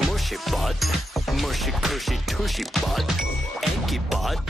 Mushy butt, mushy cushy tushy butt, Anky, butt.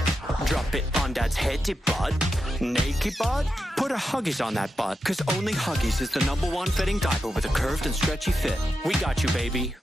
Drop it on dad's heady butt. Naked butt? Put a Huggies on that butt, cause only Huggies is the number one fitting diaper with a curved and stretchy fit. We got you, baby.